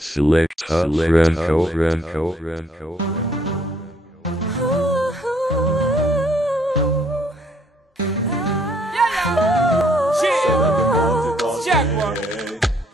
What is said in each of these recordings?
Selecta Franco Franco Franco.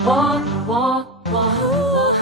Walk, walk, walk.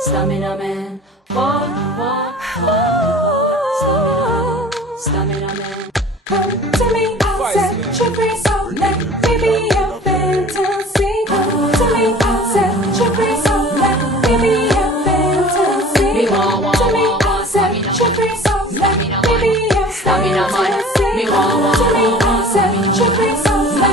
Stamina man. Walk,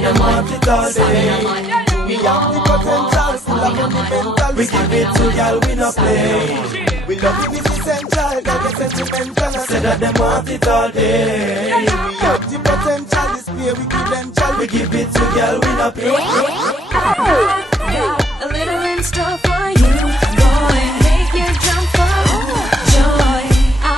them want it all day. We have the potential, full of fundamental. We give it to y'all, we no play. We love you, this essential, got the sentimental, and say that them want it all day. We have the potential, display we credential. We give it to y'all, we no play.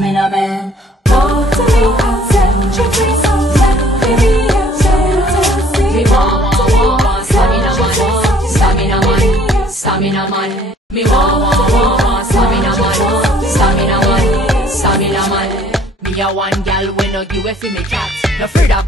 Stamina man. Walk to me, let me man. me. Me a one gal when no give a fi me cat. No afraid of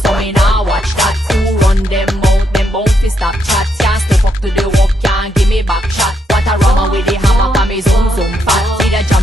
so me nah watch that. Who run them out? Them bound fi stop chat. Can't step up to the walk, can't give me back shot. What a rama with the hammer, can me zoom zoom fat. See the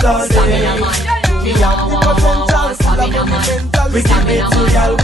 We have the potential, full of. We give it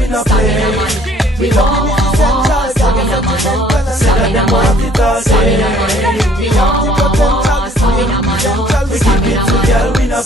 we no play. We love this essential, the sentimental, and say that. We have the potential, full of. We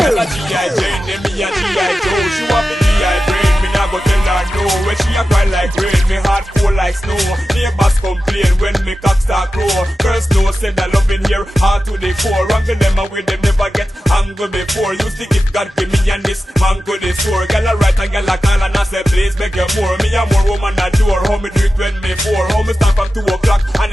give a G.I. Jane, me a G.I. Joe She want me G.I. brain, me nah go tell her no When she a cry like rain, me heart cold like snow Neighbors complain when me cock start grow Girls say that love in here. Hard to the core Wrangle them away, them never get angle before. You stick it, God give me and this man could the score Girl a write and girl a call and I say please beg you more. Me a more woman a door, how me do it when me four How me start from two o'clock and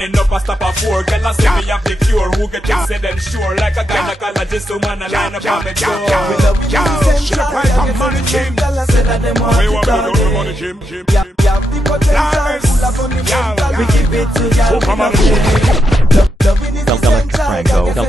end up a stop at four. Girl a say me have the cure, who get it say them sure? Like a gynecologist, so man a line up on me door We love you, this essential, got the sentimental, and say that them want Where you it want to go? On the gym,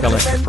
billing.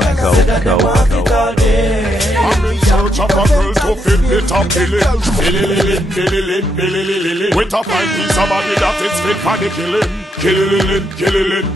Billy-lilling, billy-lin, billy-lilly. With a fine piece of body that is fit for the killing. Killy-lin,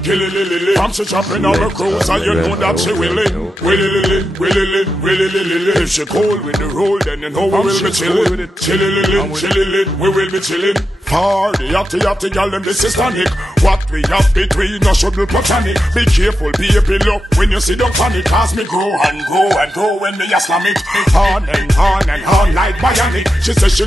killy-lilly. From she chopping on her cruise and you know that she willing. Willy-lilling, willy-lin. If she cold with the roll, then you know we will be chilling. Chilly-lilling, we will be chilling. Party, yachty, yachty, gal, them this is tonic. What we have between us should be platonic. Be careful, baby, look when you see the panic. Cause me grow and grow and grow when me a slam it. On and on and on like bionic. She says she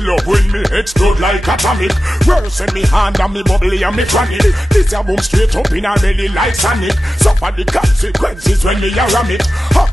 love when me explode like atomic. Worse in me hand and me bubbly and me chronic. This a boom straight up in a belly like Sonic. Suffer the consequences when me a ram it.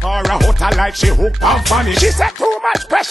Or a hotter like she hook and funny. She said too much pressure.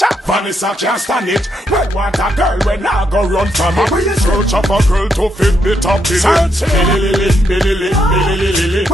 Vanessa can't stand it. Well, want a girl when I go run from it. Search up a girl to fit the top billing. Billy-lilling, billy-lin, billy-lilly.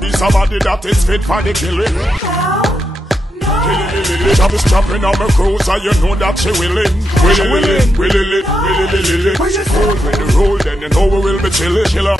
This a body that is fit for the killing. Killy-lilly. Job is chopping on my cruiser, you know that she willing. Willy-lilly, willy-lilly, willy-lilly. She cold ah. when the roll, then you know we will be chilling. Chiller,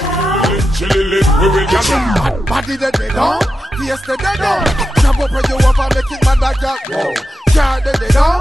chilling, we will be chilling. Bad body dead on, face dead dead on. Jump up when you and make it mad like that. Whoa. Dead dead on,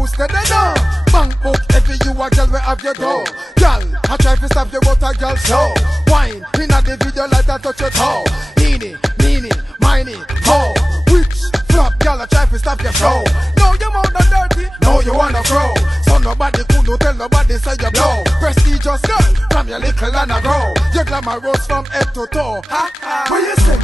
house dead dead on. Bank book every you a girl we have your door. Girl, I try to stop you but a girl slow. Wine inna the video like that touch your toe. Eeny, meeny, miny, ho. Which flop girl I try to stop your flow. No, your mouth not dirty, no you wanna grow. So nobody could no tell nobody say you blow. Prestigious girl, from your little and a grow. Glamour rose from head to toe. Ha ha. What you say?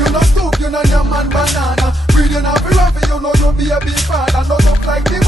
You no stoop, you no your man banana. Breathing off your love, you know you be a big father. No look like the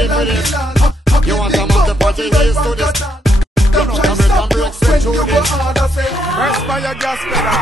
ready for this. You want a man to put your heels to this. Them try stop you when you go hard, I say. Press by your gas pedal.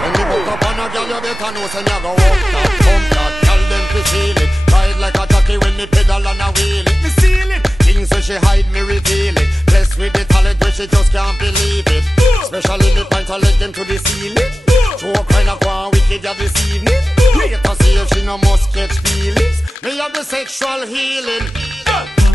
When you hook up on a girl, you better know say me a go walk that, pump that. Tell them to feel it. Ride like a jockey when me pedal and a wheel it. Me seal it. Things when she hide, me reveal it. Blessed with the talent when she just can't believe it. Especially me point to let them to the ceiling. Show kind of go on wicked ya this evening. Later see if she no must catch feelings. Me have the sexual healing.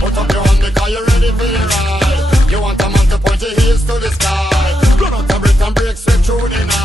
Put up your hand because you're ready for the ride. You want a man to point your heels to the sky. Run out the brick and break straight through the night.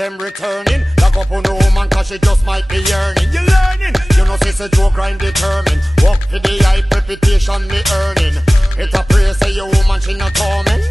Them, returning. Lock up on the woman cause she just might be yearning. You learning? You know she's a joke crime determined. Walk for the hype reputation me earning. It a praise say your woman she not torment.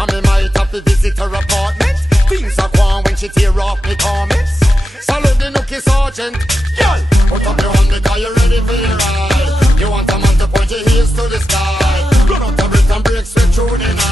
And me might have to visit her apartment. Things are gone when she tear off me comments. Salute the nookie sergeant. Girl, put up your hand because you're ready for the ride. You want a man to point your heels to the sky. Run out the brick and break straight through the night.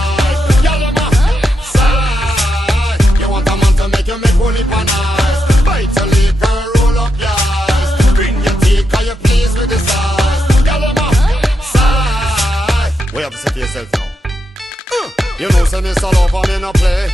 Man to make you make one heap of nice. Bite your lip and roll up your eyes. Bring your teeth cause you're pleased with the size. Girl, I'm a side. We have to to yourself now. Uh, You know, say me over me no play.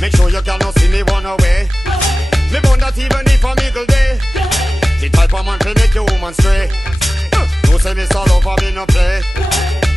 Make sure you cannot see me run away. Me born that even if I'm eagle day. The type of man to make your woman stray. Uh, No say me over me no play.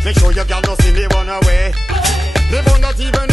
Make sure you cannot see me run away. Me born that even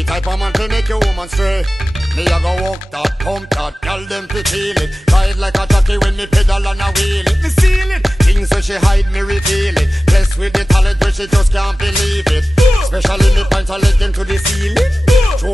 The type of man to make your woman stray. Me a go walk that, pump that, girl them fi feel it. Ride like a jockey when me pedal and a wheel it. Me seal it. Things when she hide, me reveal it. Blessed with the talent when she just can't believe it. Especially me point to let them to the ceiling. Show